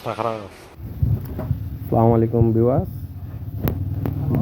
আসসালামু আলাইকুম বিওয়াস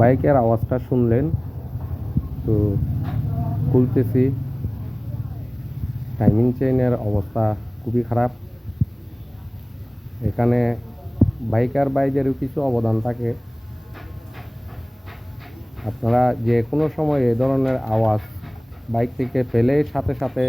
বাইকের আওয়াজটা শুনলেন, তো খুলতেছি। টাইমিং চেইনের অবস্থা খুবই খারাপ। এখানে বাইকার বাইদেরও কিছু অবদান থাকে। আপনারা যে কোনো সময় এই ধরনের আওয়াজ বাইক থেকে পেলে সাথে সাথে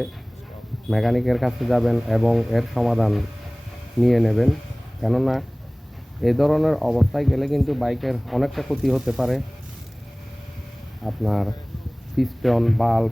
মেকানিকের কাছে যাবেন এবং এর সমাধান নিয়ে নেবেন। কেননা এই ধরনের অবস্থায় গেলে কিন্তু বাইকের অনেকটা ক্ষতি হতে পারে। আপনার পিস্টন, বাল্ব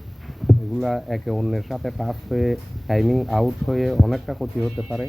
এগুলা একে অন্যের সাথে টাচ হয়ে টাইমিং আউট হয়ে অনেকটা ক্ষতি হতে পারে।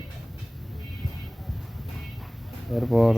এরপর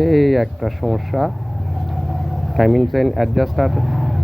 এই একটা সমস্যা। টাইমিং চেইন অ্যাডজাস্টার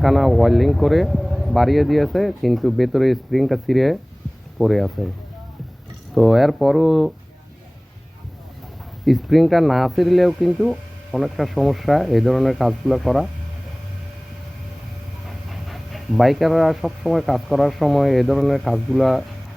কানা ওয়েল্ডিং করে বাড়িয়ে দিয়েছে, কিন্তু ভেতরে স্প্রিংটা ছিঁড়ে পড়ে আছে। তো এরপরও স্প্রিংটা না ছিঁড়লেও কিন্তু অনেকটা সমস্যা এই ধরনের কাজগুলো করা। বাইকাররা সবসময় কাজ করার সময় এই ধরনের কাজগুলো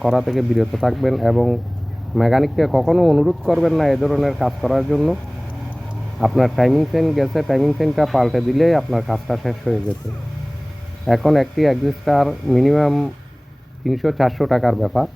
করা থেকে বিরত থাকবেন এবং মেকানিককে কখনো অনুরোধ করবেন না এই ধরনের কাজ করার জন্য। আপনার টাইমিং চেন গেছে টাইমিং চেনটা পাল্টে দিলেই আপনার কাজটা শেষ হয়ে যেত। এখন একটি অ্যাডজাস্টার মিনিমাম তিনশো চারশো টাকার ব্যাপার।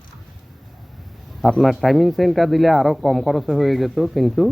আপনার টাইমিং চেনটা দিলে আরও কম খরচে হয়ে যেত, কিন্তু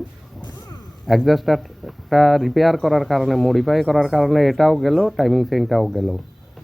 অ্যাডজাস্টারটা রিপেয়ার করার কারণে মডিফাই করার কারণে এটাও গেল টাইমিং চেনটাও গেল।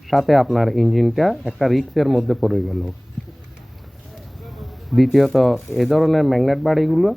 সাথে আপনার ইঞ্জিনটা একটা রিক্সের মধ্যে পড়ে গেল। দ্বিতীয়ত, এ ধরনের ম্যাগনেট বাড়িগুলো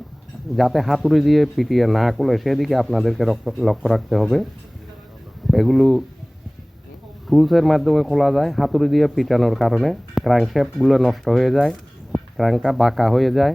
যাতে হাতুড়ি দিয়ে পিটিয়ে না করলে সেদিকে আপনাদেরকে লক্ষ্য রাখতে হবে। এগুলো টুলসের মাধ্যমে খোলা যায়, হাতুড়ি দিয়ে পিটানোর কারণে। ক্র্যাঙ্কশেপগুলো নষ্ট হয়ে যায়, ক্র্যাঙ্কটা বাঁকা হয়ে যায়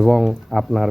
এবং আপনার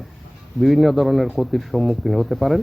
বিভিন্ন ধরনের ক্ষতির সম্মুখীন হতে পারেন।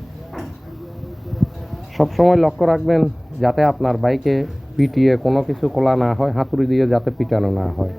সবসময় লক্ষ্য রাখবেন যাতে আপনার বাইকে পিটিয়ে কোনো কিছু খোলা না হয়, হাতুড়ি দিয়ে যাতে পিটানো না হয়।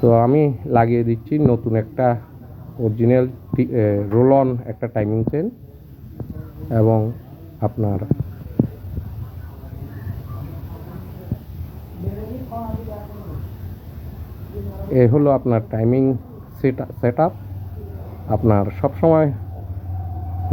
তো আমি লাগিয়ে দিচ্ছি নতুন একটা অরিজিনাল রোল অন একটা টাইমিং চেন এবং আপনার এ হলো আপনার টাইমিং সেট আপ আপনার সবসময়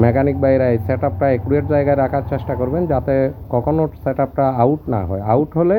মেকানিক বাইরা এই সেট আপটা একুরেট জায়গায় রাখার চেষ্টা করবেন যাতে কখনো সেট আপটা আউট না হয়। আউট হলে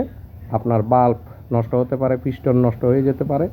আপনার বাল্ব নষ্ট হতে পারে পিস্টন নষ্ট হয়ে যেতে পারে।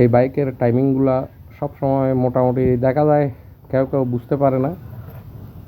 এই বাইকের টাইমিংগুলা সব সময় মোটামুটি দেখা যায়, কেউ কেউ বুঝতে পারে না।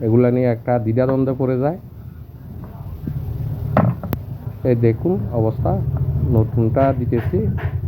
এগুলা নিয়ে একটা দ্বিধাদ্বন্দ্বে পড়ে যায়। এই দেখুন অবস্থা, নতুনটা দিতেছি,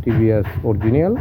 টিভিএস অরিজিনাল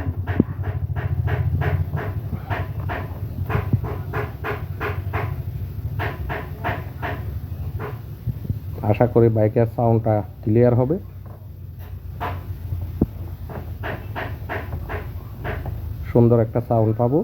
আশা করি বাইকের সাউন্ডটা ক্লিয়ার হবে। সুন্দর একটা সাউন্ড পাবো।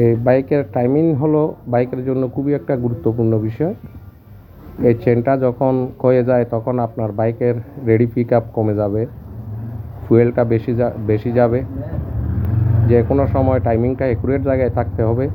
এই বাইকের টাইমিং হলো, বাইকের জন্য খুবই একটা গুরুত্বপূর্ণ বিষয়। এই চেনটা যখন ক্ষয়ে যায়, তখন আপনার বাইকের রেডি পিক আপ কমে যাবে। ফুয়েলটা বেশি যা, বেশি যাবে। যে কোনো সময় টাইমিংটা একুরেট জায়গায় থাকতে হবে।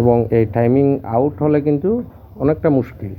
এবং এই টাইমিং আউট হলে কিন্তু অনেকটা মুশকিল।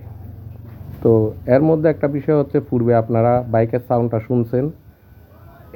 তো এর মধ্যে একটা বিষয় হচ্ছে, পূর্বে আপনারা বাইকের সাউন্ডটা শুনছেন।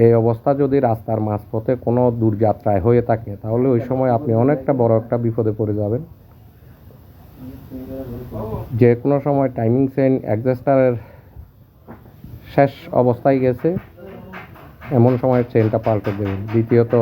এই অবস্থা যদি রাস্তার মাঝপথে কোনো দূরযাত্রায় হয়ে থাকে, তাহলে ওই সময় আপনি অনেকটা বড় একটা বিপদে পড়ে যাবেন। যে কোনো সময় টাইমিং সেন অ্যাডজাস্টারের শেষ অবস্থায় গেছে, এমন সময় চেনটা পাল্টে দেবেন। দ্বিতীয়ত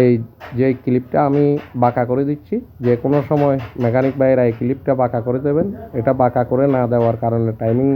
এই যে ক্লিপটা আমি বাঁকা করে দিচ্ছি, যে কোনো সময় মেকানিক ভাইয়েরা এই ক্লিপটা বাঁকা করে দেবেন। এটা বাঁকা করে না দেওয়ার কারণে টাইমিং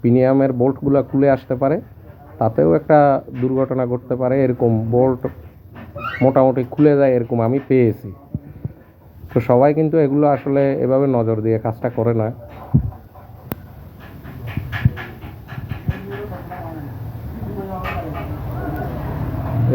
প্রিমিয়ামের বোল্টগুলো খুলে আসতে পারে। তাতেও একটা দুর্ঘটনা ঘটতে পারে, এরকম বোল্ট মোটামুটি খুলে যায় এরকম আমি পেয়েছি। তো সবাই কিন্তু এগুলো আসলে এভাবে নজর দিয়ে কাজটা করে না।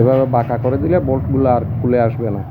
এভাবে বাঁকা করে দিলে বোল্টগুলো আর খুলে আসবে না।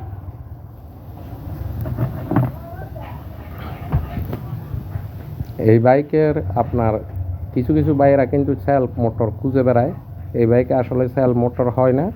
এই বাইকের আপনার কিছু কিছু বাইরা কিন্তু সেলফ মোটর খুঁজে বেড়ায়। এই বাইকে আসলে সেলফ মোটর হয় না।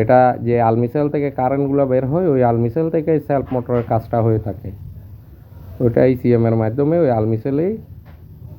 এটা যে আলমিসেল থেকে কারেন্টগুলো বের হয়, ওই আলমিসেল থেকেই সেলফ মোটরের কাজটা হয়ে থাকে। ওইটাই সিএমের মাধ্যমে ওই আলমিসেলেই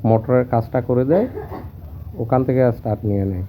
মোটরের কাজটা করে দেয়, ওখান থেকে স্টার্ট নিয়ে নেয়।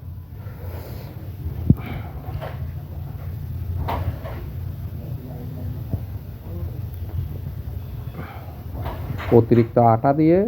অতিরিক্ত আটা দিয়ে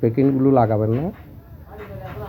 প্যাকিংগুলো লাগাবেন না।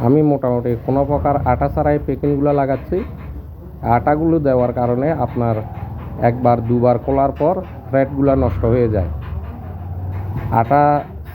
আমি মোটামুটি কোনো প্রকার আটা ছাড়াই প্যাকিংগুলো লাগাচ্ছি। আটাগুলো দেওয়ার কারণে আপনার একবার, দুবার খোলার পর থ্রেডগুলো নষ্ট হয়ে যায়। আটা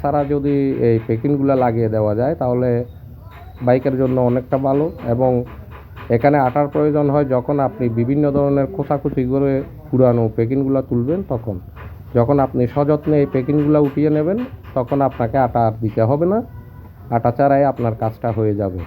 ছাড়া যদি এই প্যাকিংগুলো লাগিয়ে দেওয়া যায়, তাহলে বাইকের জন্য অনেকটা ভালো এবং এখানে আটার প্রয়োজন হয় যখন আপনি বিভিন্ন ধরনের খোঁচাখুচি করে পুরানো প্যাকিংগুলো তুলবেন তখন। যখন আপনি সযত্নে এই প্যাকিংগুলো উঠিয়ে নেবেন, তখন আপনাকে আটা আর দিতে হবে না। আটা ছাড়াই আপনার কাজটা হয়ে যাবে।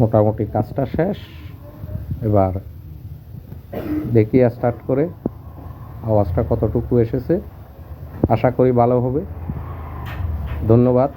মোটামুটি কাজটা শেষ। এবার দেখি স্টার্ট করে আওয়াজটা কতটুকু এসেছে। আশা করি ভালো হবে। ধন্যবাদ।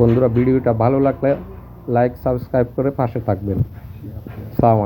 বন্ধুরা ভিডিওটা ভালো লাগলে লাইক সাবস্ক্রাইব করে পাশে থাকবেন। সালাম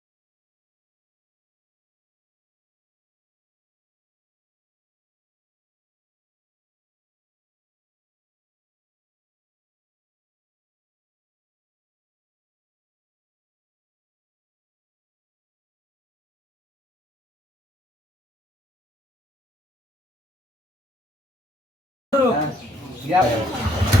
Yeah.